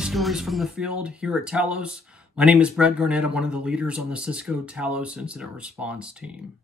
stories from the field here at Talos. My name is Brad Garnett. I'm one of the leaders on the Cisco Talos Incident Response team.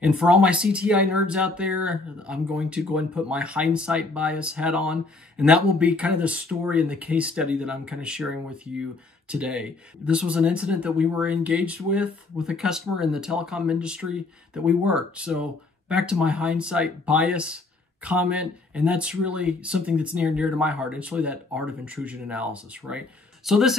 And for all my CTI nerds out there, I'm going to go and put my hindsight bias hat on, and that will be kind of the story and the case study that I'm kind of sharing with you today. This was an incident that we were engaged with with a customer in the telecom industry that we worked. So back to my hindsight bias comment, and that's really something that's near and dear to my heart. It's really that art of intrusion analysis, right? So this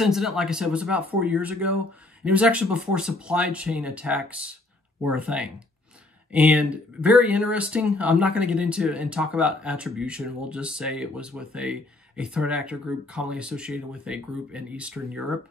incident, like I said, was about four years ago, and it was actually before supply chain attacks were a thing. And very interesting. I'm not going to get into and talk about attribution. We'll just say it was with a, a threat actor group commonly associated with a group in Eastern Europe,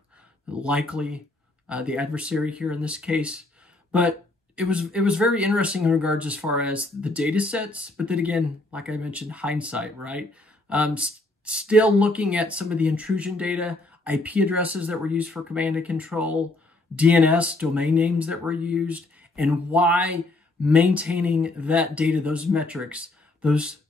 likely uh, the adversary here in this case. But it was it was very interesting in regards as far as the data sets, but then again, like I mentioned, hindsight, right? Um, still looking at some of the intrusion data, IP addresses that were used for command and control, DNS domain names that were used, and why maintaining that data, those metrics, those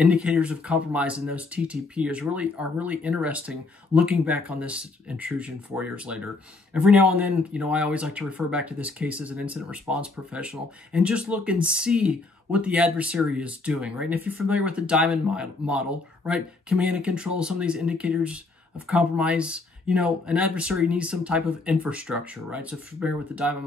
indicators of compromise in those TTP is really are really interesting looking back on this intrusion four years later. Every now and then, you know, I always like to refer back to this case as an incident response professional and just look and see what the adversary is doing, right? And if you're familiar with the diamond model, right, command and control, some of these indicators of compromise, you know, an adversary needs some type of infrastructure, right? So if you're familiar with the diamond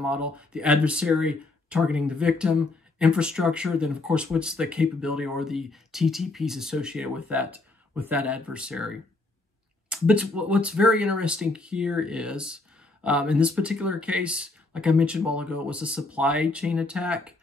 model, the adversary targeting the victim, infrastructure, then of course, what's the capability or the TTPs associated with that with that adversary. But what's very interesting here is, um, in this particular case, like I mentioned a while ago, it was a supply chain attack.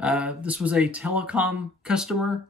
Uh, this was a telecom customer,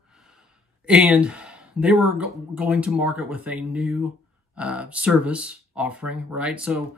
and they were go going to market with a new uh, service offering, right? So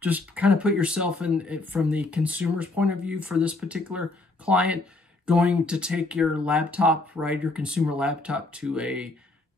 just kind of put yourself in from the consumer's point of view for this particular client going to take your laptop, right, your consumer laptop to a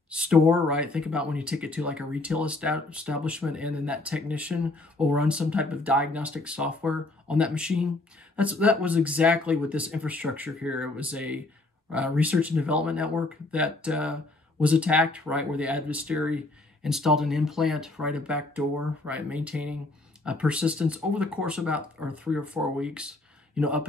store, right? Think about when you take it to like a retail establishment and then that technician will run some type of diagnostic software on that machine. That's that was exactly what this infrastructure here. It was a uh, research and development network that uh, was attacked, right, where the adversary installed an implant, right, a back door, right, maintaining uh, persistence over the course of about or three or four weeks you know, up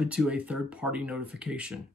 into a third party notification.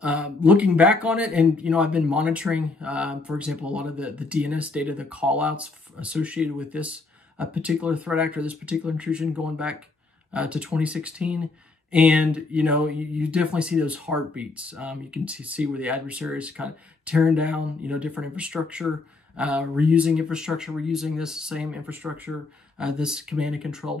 Um, looking back on it, and you know, I've been monitoring, uh, for example, a lot of the, the DNS data, the callouts associated with this uh, particular threat actor, this particular intrusion going back uh, to 2016. And you know, you, you definitely see those heartbeats. Um, you can see where the adversary is kind of tearing down, you know, different infrastructure, uh, reusing infrastructure, reusing this same infrastructure, uh, this command and control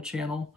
channel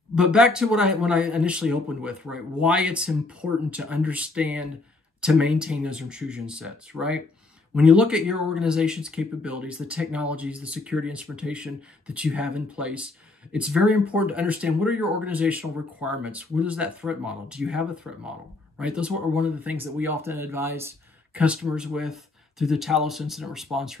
but back to what I when I initially opened with, right? Why it's important to understand to maintain those intrusion sets, right? When you look at your organization's capabilities, the technologies, the security instrumentation that you have in place, it's very important to understand what are your organizational requirements? What is that threat model? Do you have a threat model? Right? Those are one of the things that we often advise customers with through the Talos Incident Response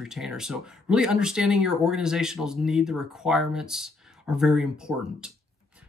Retainer. So really understanding your organizational need, the requirements are very important.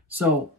So,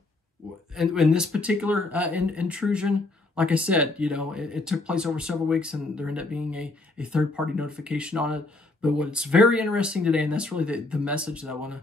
in, in this particular uh, in, intrusion, like I said, you know, it, it, took place over several weeks and there ended up being a, a third party notification on it. But what's very interesting today, and that's really the, the message that I want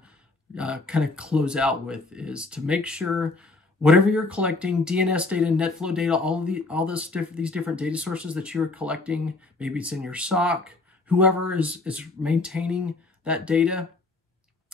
to uh, kind of close out with, is to make sure whatever you're collecting, DNS data, NetFlow data, all the all this different these different data sources that you're collecting, maybe it's in your SOC, whoever is is maintaining that data,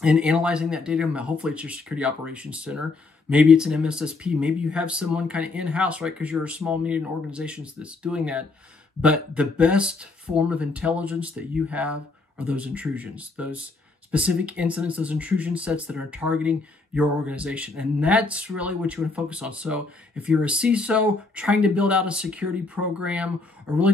and analyzing that data. Hopefully, it's your security operations center. Maybe it's an MSSP. Maybe you have someone kind of in house, right? Because you're a small, medium organization that's doing that. But the best form of intelligence that you have are those intrusions, those specific incidents, those intrusion sets that are targeting your organization. And that's really what you want to focus on. So if you're a CISO trying to build out a security program or really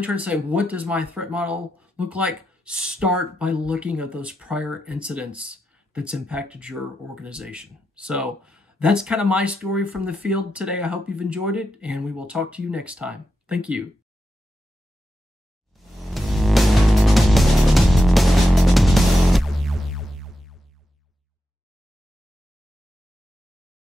trying to say, what does my threat model look like? Start by looking at those prior incidents that's impacted your organization. So that's kind of my story from the field today. I hope you've enjoyed it, and we will talk to you next time. Thank you.